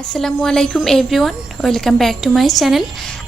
আসসালামু আলাইকুম everyone welcome back to my channel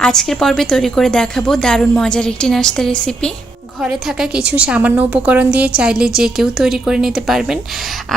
আজকের পর্বে তৈরি করে দেখাবো দারুণ মজার একটি নাস্তা রেসিপি ঘরে থাকা কিছু সামান্য উপকরণ দিয়ে চাইলে যে কেউ তৈরি করে নিতে পারবেন।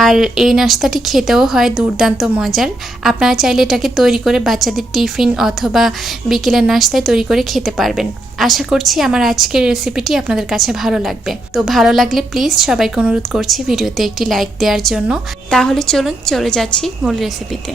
আর এই নাস্তাটি খেতেও হয় দুর্দান্ত মজার। আপনারা চাইলে এটাকে তৈরি করে বাচ্চাদের টিফিন অথবা বিকেলের নাস্তায় তৈরি করে খেতে পারবেন। আশা করছি আমার আজকের রেসিপিটি আপনাদের কাছে ভালো লাগবে। তো ভালো লাগলে প্লিজ সবাইকে অনুরোধ করছি ভিডিওতে একটি লাইক দেওয়ার জন্য। তাহলে চলুন চলে যাচ্ছি মূল রেসিপিতে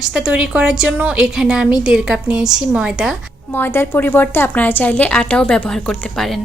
নাস্তা তৈরি করার জন্য এখানে আমি দেড় কাপ নিয়েছি ময়দা। ময়দার পরিবর্তে আপনারা চাইলে আটাও ব্যবহার করতে পারেন।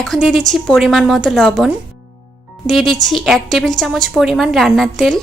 এখন দিয়ে দিচ্ছি পরিমাণ মতো লবণ। দিয়ে দিচ্ছি এক টেবিল চামচ পরিমাণ রান্নার তেল।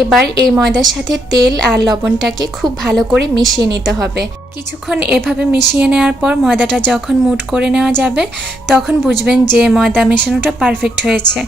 এবার এই ময়দার সাথে তেল আর লবণটাকে খুব ভালো করে মিশিয়ে নিতে হবে। কিছুক্ষণ এভাবে মিশিয়ে নেওয়ার পর ময়দাটা যখন মুট করে নেওয়া যাবে, তখন বুঝবেন যে ময়দা মেশানোটা পারফেক্ট হয়েছে।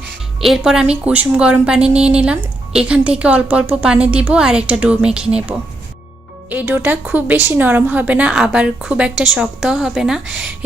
এরপর আমি কুসুম গরম পানি নিয়ে নিলাম। এখান থেকে অল্প অল্প পানি দিব আর একটা ডো মেখে নেব। এই ডোটা খুব বেশি নরম হবে না, আবার খুব একটা শক্তও হবে না।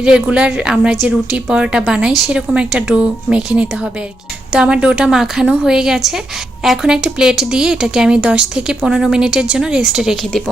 রেগুলার আমরা যে রুটি পরোটা বানাই, সেরকম একটা ডো মেখে নিতে হবে আর কি। তো আমার ডোটা মাখানো হয়ে গেছে। এখন একটা প্লেট দিয়ে এটাকে আমি 10 থেকে পনেরো মিনিটের জন্য রেস্টে রেখে দেব।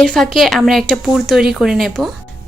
এর ফাঁকে আমরা একটা পুর তৈরি করে নেব।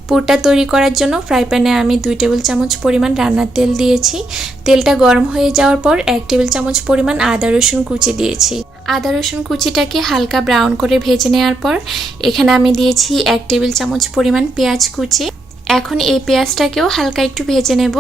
পুরটা তৈরি করার জন্য ফ্রাই প্যানে আমি দুই টেবিল চামচ পরিমাণ রান্নার তেল দিয়েছি। তেলটা গরম হয়ে যাওয়ার পর এক টেবিল চামচ পরিমাণ আদা রসুন কুচি দিয়েছি। আদা রসুন কুচিটাকে হালকা ব্রাউন করে ভেজে নেওয়ার পর এখানে আমি দিয়েছি এক টেবিল চামচ পরিমাণ পেঁয়াজ কুচি। এখন এই পেঁয়াজটাকেও হালকা একটু ভেজে নেব।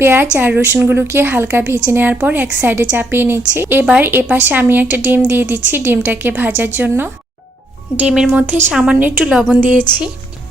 পেঁয়াজ আর রসুনগুলোকে হালকা ভেজে নেওয়ার পর এক সাইডে চাপিয়ে নিচ্ছি। এবার এপাশে আমি একটা ডিম দিয়ে দিচ্ছি ডিমটাকে ভাজার জন্য। ডিমের মধ্যে সামান্য একটু লবণ দিয়েছি।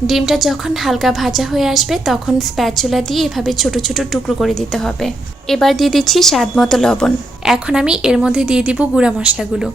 ডিমটা যখন হালকা ভাজা হয়ে আসবে তখন স্প্যাচুলা দিয়ে এভাবে ছোট ছোট টুকরো করে দিতে হবে। এবার দিয়ে দিচ্ছি স্বাদ মতো লবণ। এখন আমি এর মধ্যে দিয়ে দিব গুঁড়া মশলাগুলো।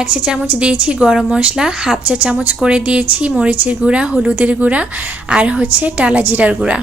এক চা চামচ দিয়েছি গরম মশলা, হাফ চা চামচ করে দিয়েছি মরিচের গুঁড়া, হলুদের গুঁড়া আর হচ্ছে টালা জিরার গুঁড়া।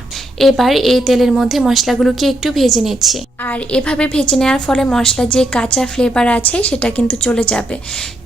এবার এই তেলের মধ্যে মশলাগুলোকে একটু ভেজে নিচ্ছি। আর এভাবে ভেজে নেওয়ার ফলে মশলার যে কাঁচা ফ্লেভার আছে সেটা কিন্তু চলে যাবে।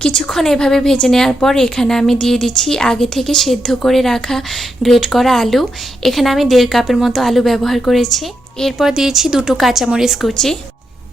কিছুক্ষণ এভাবে ভেজে নেওয়ার পর এখানে আমি দিয়ে দিচ্ছি আগে থেকে সেদ্ধ করে রাখা গ্রেট করা আলু। এখানে আমি দেড় কাপের মতো আলু ব্যবহার করেছি। এরপর দিয়েছি দুটো কাঁচামরিচ কুচি।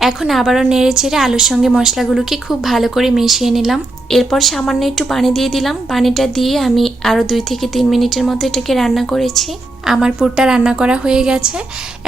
এখন আবারও নেড়ে চেড়ে আলুর সঙ্গে মশলাগুলোকে খুব ভালো করে মিশিয়ে নিলাম। এরপর সামান্য একটু পানি দিয়ে দিলাম। পানিটা দিয়ে আমি আরও দুই থেকে তিন মিনিটের মধ্যে এটাকে রান্না করেছি। আমার পুরটা রান্না করা হয়ে গেছে।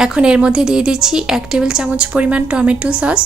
এখন এর মধ্যে দিয়ে দিচ্ছি এক টেবিল চামচ পরিমাণ টমেটো সস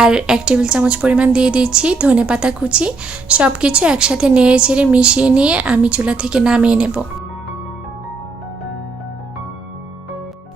আর এক টেবিল চামচ পরিমাণ দিয়ে দিচ্ছি ধনে পাতা কুচি। সব কিছু একসাথে নেড়ে চেড়ে মিশিয়ে নিয়ে আমি চুলা থেকে নামিয়ে নেব।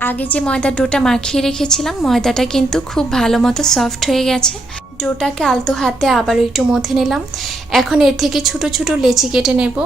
আগে যে ময়দার ডোটা মাখিয়ে রেখেছিলাম, ময়দাটা কিন্তু খুব ভালো মতো সফট হয়ে গেছে। ডোটাকে আলতো হাতে আবারও একটু মথে নিলাম। এখন এর থেকে ছোট ছোট লেচি কেটে নেব।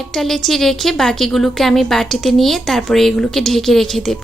একটা লেচি রেখে বাকিগুলোকে আমি বাটিতে নিয়ে তারপরে এগুলোকে ঢেকে রেখে দেব।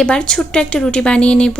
এবার ছোট্ট একটা রুটি বানিয়ে নেব।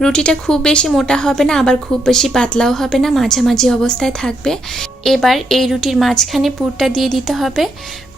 রুটিটা খুব বেশি মোটা হবে না, আবার খুব বেশি পাতলাও হবে না, মাঝামাঝি অবস্থায় থাকবে। এবার এই রুটির মাঝখানে পুরটা দিয়ে দিতে হবে।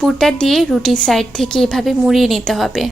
পুরটা দিয়ে রুটির সাইড থেকে এভাবে মুড়িয়ে নিতে হবে।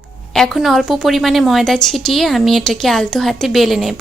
এখন অল্প পরিমাণে ময়দা ছিটিয়ে আমি এটাকে আলতো হাতে বেলে নেব।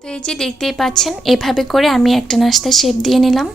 তো এই যে দেখতেই পাচ্ছেন, এভাবে করে আমি একটা নাস্তা শেপ দিয়ে নিলাম।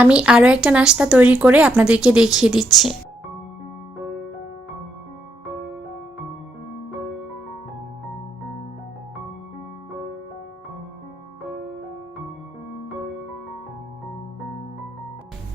আমি আরও একটা নাস্তা তৈরি করে আপনাদেরকে দেখিয়ে দিচ্ছি।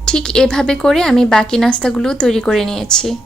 ঠিক এভাবে করে আমি বাকি নাস্তাগুলো তৈরি করে নিয়েছি।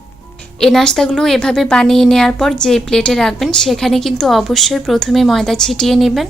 এই নাস্তাগুলো এভাবে বানিয়ে নেওয়ার পর যে প্লেটে রাখবেন, সেখানে কিন্তু অবশ্যই প্রথমে ময়দা ছিটিয়ে নেবেন,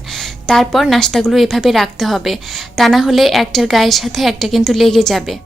তারপর নাস্তাগুলো এভাবে রাখতে হবে। তা না হলে একটার গায়ের সাথে একটা কিন্তু লেগে যাবে।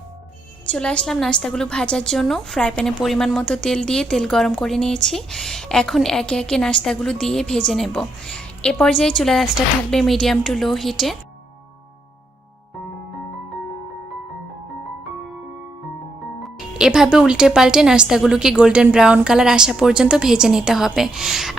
চলে আসলাম নাস্তাগুলো ভাজার জন্য। ফ্রাই প্যানে পরিমাণ মতো তেল দিয়ে তেল গরম করে নিয়েছি। এখন একে একে নাস্তাগুলো দিয়ে ভেজে নেব। এ পর্যায়ে চুলা রাস্তা থাকবে মিডিয়াম টু লো হিটে। এভাবে উল্টে পাল্টে নাস্তাগুলোকে গোল্ডেন ব্রাউন কালার আসা পর্যন্ত ভেজে নিতে হবে।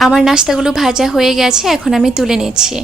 আমার নাস্তাগুলো ভাজা হয়ে গেছে, এখন আমি তুলে নিচ্ছি।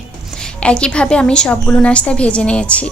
একইভাবে আমি সবগুলো নাস্তা ভেজে নিয়েছি।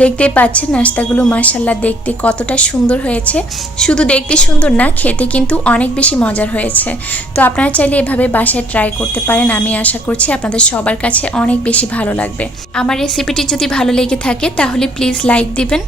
দেখতেই পাচ্ছেন নাস্তাগুলো মাসাল্লাহ দেখতে কতটা সুন্দর হয়েছে। শুধু দেখতে সুন্দর না, খেতে কিন্তু অনেক বেশি মজার হয়েছে। তো আপনারা চাইলে এভাবে বাসায় ট্রাই করতে পারেন, আমি আশা করছি আপনাদের সবার কাছে অনেক বেশি ভালো লাগবে। আমার রেসিপিটি যদি ভালো লেগে থাকে, তাহলে প্লিজ লাইক দিবেন।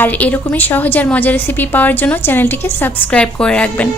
আর এরকমই সহজ আর মজার রেসিপি পাওয়ার জন্য চ্যানেলটিকে সাবস্ক্রাইব করে রাখবেন।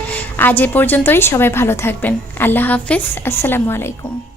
আজ এ পর্যন্তই, সবাই ভালো থাকবেন। আল্লাহ হাফিজ, আসসালামু আলাইকুম।